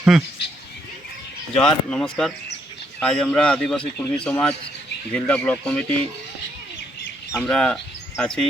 জহার, নমস্কার। আজ আমরা আদিবাসী কর্মী সমাজ, ঝিলদা ব্লক কমিটি, আমরা আছি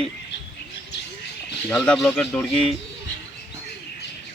ঝালদা ব্লকের দর্গি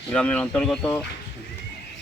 গ্রামের অন্তর্গত।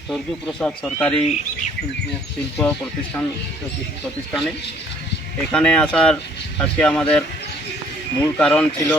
স্বর্গীয় প্রসাদ সরকারি শিল্প প্রতিষ্ঠান, প্রতিষ্ঠানে। এখানে আসার আজকে আমাদের মূল কারণ ছিল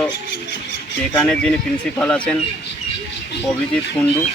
যে এখানে যিনি প্রিন্সিপাল আছেন, অভিজিৎ কুণ্ডু।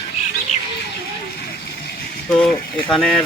তো এখানের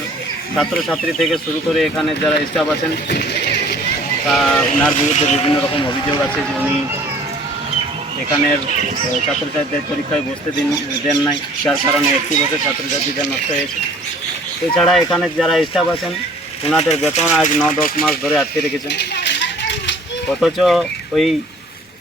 ছাত্রছাত্রী থেকে শুরু করে এখানে যারা স্টাফ আছেন, তা ওনার বিরুদ্ধে বিভিন্ন রকম অভিযোগ আছে যে উনি এখানের ছাত্রছাত্রীদের পরীক্ষায় বসতে দিন, দেন নাই। যার কারণে একটি বছর ছাত্রছাত্রীদের নষ্ট হয়েছে। এছাড়া এখানে যারা স্টাফ আছেন ওনাদের বেতন আজ ন, দশ মাস ধরে আটকে রেখেছেন। অথচ ওই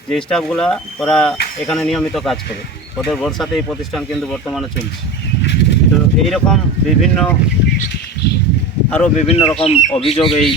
যে স্টাফগুলা ওরা এখানে নিয়মিত কাজ করে। ওদের ভরসাতে এই প্রতিষ্ঠান কিন্তু বর্তমানে চলছে। এইরকম বিভিন্ন আরও বিভিন্ন রকম অভিযোগ এই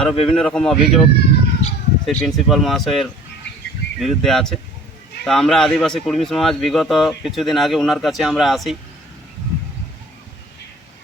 আরও বিভিন্ন রকম অভিযোগ সেই প্রিন্সিপাল মহাশয়ের বিরুদ্ধে আছে। তা আমরা আদিবাসী কর্মী সমাজ বিগত কিছুদিন আগে ওনার কাছে আমরা আসি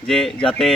যে যাতে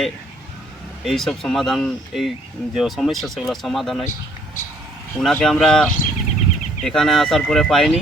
এই সব সমাধান, এই যে সমস্যা সেগুলো সমাধান হয়। ওনাকে আমরা এখানে আসার পরে পাইনি।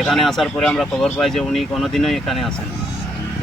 এখানে আসার পরে আমরা খবর পাই যে উনি কোনোদিনই এখানে আসেন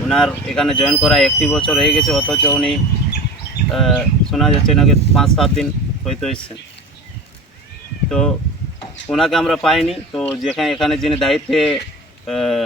ওনার এখানে জয়েন করা একটি বছর হয়ে গেছে, অথচ উনি শোনা যাচ্ছে নাকি পাঁচ, সাত দিন হয়তো এসছেন। তো ওনাকে আমরা পাইনি, তো যেখানে, এখানে যিনি দায়িত্বে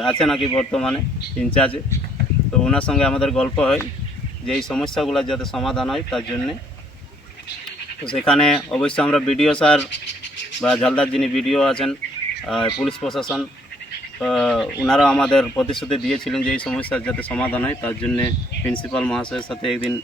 আছে নাকি বর্তমানে, ইনচার্জে, তো ওনার সঙ্গে আমাদের গল্প হয়, যে এই সমস্যাগুলো যাতে সমাধান হয় তার জন্যে। তো সেখানে অবশ্যই আমরা বিডিও স্যার বা ঝালদার যিনি বিডিও আছেন পুলিশ প্রশাসন ওনারাও আমাদের প্রতিশ্রুতি দিয়েছিলেন যে এই সমস্যার যাতে সমাধান হয়, তার জন্যে প্রিন্সিপাল মহাশয়ের সাথে একদিন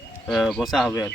বসা হবে আর।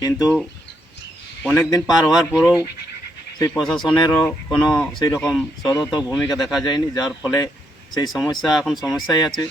কিন্তু অনেক দিন পার হওয়ার পরেও সেই প্রশাসনেরও কোনো সেই রকম সদর্থক ভূমিকা দেখা যায়নি, যার ফলে সেই সমস্যা এখন সমস্যাই আছে,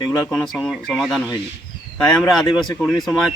এগুলোর কোনো সম- সমাধান হয়নি তাই আমরা আদিবাসী কর্মী সমাজ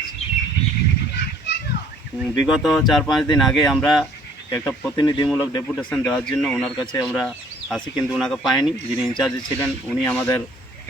বিগত চার পাঁচ দিন আগে আমরা একটা প্রতিনিধিমূলক ডেপুটেশন দেওয়ার জন্য ওনার কাছে আমরা আসি, কিন্তু ওনাকে পাইনি। যিনি ইনচার্জে ছিলেন, উনি আমাদের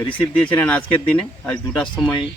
রিসিভ দিয়েছিলেন আজকের দিনে। আজ দুটার সময়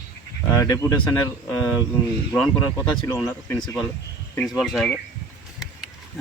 ডেপুটেশনের গ্রহণ করার কথা ছিল ওনার প্রিন্সিপাল প্রিন্সিপাল সাহেবের।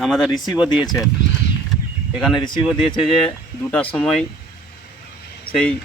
আমাদের রিসিভও দিয়েছে। এখানে রিসিভও দিয়েছে যে দুটার সময় সেই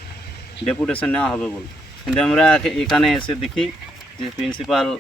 ডেপুটেশন নেওয়া হবে বলে। কিন্তু আমরা এখে- এখানে এসে দেখি যে প্রিন্সিপাল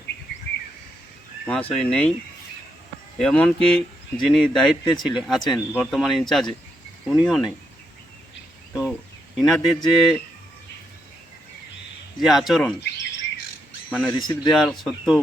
মহাশয় নেই। এমনকি যিনি দায়িত্বে ছিলেন আছেন বর্তমান ইনচার্জে, উনিও নেই। তো ইনাদের যে যে আচরণ মানে রিসিভ দেওয়ার সত্ত্বেও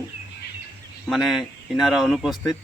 মানে ইনারা অনুপস্থিত,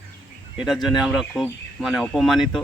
এটার জন্য আমরা খুব মানে অপমানিত,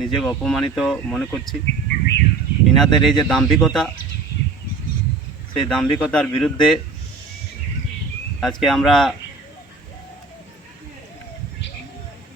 নিজেকে অপমানিত মনে করছি। ইনাদের এই যে দাম্ভিকতা, সেই দাম্ভিকতার বিরুদ্ধে আজকে আমরা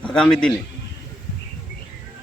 আগামী দিনে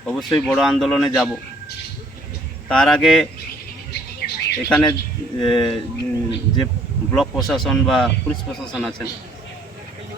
অবশ্যই বড় আন্দোলনে যাব। তার আগে এখানে যে ব্লক প্রশাসন বা পুলিশ প্রশাসন আছেন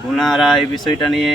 ওনারা এই বিষয়টা নিয়ে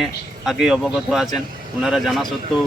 আগেই অবগত আছেন। ওনারা জানা সত্ত্বেও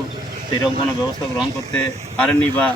সেরকম কোনো ব্যবস্থা গ্রহণ করতে পারেননি বা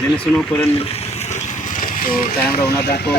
জেনে শুনেও করেননি। তো তাই আমরা ওনাদেরকেও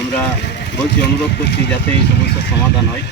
আমরা বলছি, অনুরোধ করছি যাতে এই সমস্যার সমাধান হয়।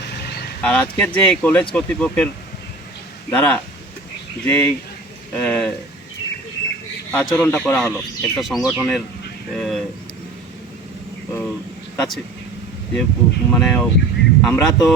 আর আজকের যে কলেজ কর্তৃপক্ষের দ্বারা যে আচরণটা করা হলো, একটা সংগঠনের কাছে। যে মানে আমরা তো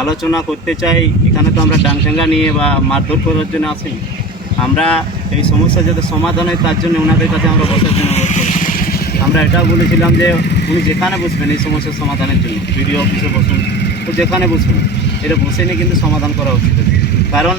আলোচনা করতে চাই, এখানে তো আমরা ডাংচাঙ্গা নিয়ে বা মারধর করার জন্য আসি আমরা এই সমস্যা যাতে সমাধান হয়, তার জন্য ওনাদের কাছে আমরা বসার জন্য আমরা এটাও বলেছিলাম যে, উনি যেখানে বসবেন এই সমস্যার সমাধানের জন্য, বিডিও অফিসে বসুন তো যেখানে বসবেন এটা বসে নিয়ে কিন্তু সমাধান করা উচিত। কারণ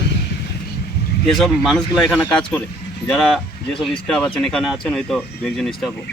যেসব মানুষগুলো এখানে কাজ করে, যারা যেসব স্টাফ আছেন এখানে আছেন, হয়তো দু একজন স্টাফও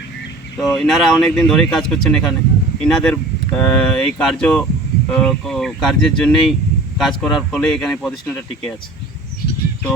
তো ইনারা অনেক দিন ধরেই কাজ করছেন এখানে। ইনাদের এই কার্য কার্যের জন্যেই কাজ করার ফলে এখানে প্রতিষ্ঠানটা টিকে আছে। তো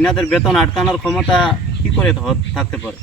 ইনাদের বেতন আটকানোর ক্ষমতা কী করে থাকতে পারে?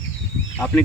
আপনি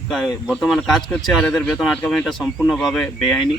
বর্তমানে কাজ করছে আর এদের বেতন আটকাবেন এটা সম্পূর্ণভাবে বেআইনি।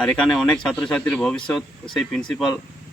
আর এখানে অনেক ছাত্রছাত্রীর ভবিষ্যৎ সেই প্রিন্সিপাল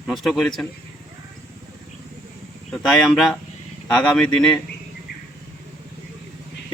নষ্ট করেছেন। তো তাই আমরা আগামী দিনে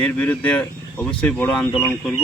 এর বিরুদ্ধে অবশ্যই বড় আন্দোলন করব।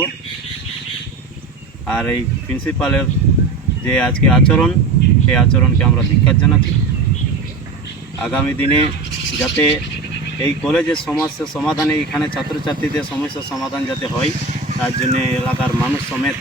আর এই প্রিন্সিপালের যে আজকে আচরণ, সেই আচরণকে আমরা ধিক্ষার জানাচ্ছি। আগামী দিনে যাতে এই কলেজের সমস্যা সমাধানে, এখানে ছাত্রছাত্রীদের সমস্যার সমাধান যাতে হয়, তার জন্য এলাকার মানুষ সমেত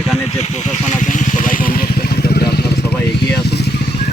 এখানে যে প্রশাসন আছেন, সবাইকে অনুরোধ করছি যাতে আপনারা সবাই এগিয়ে আসুন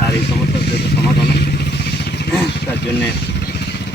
আর এই সমস্যার যাতে সমাধান হয় তার জন্যে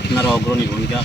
আপনারা অগ্রণী ভূমিকা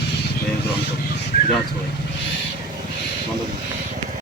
গ্রহণ করুন জয়।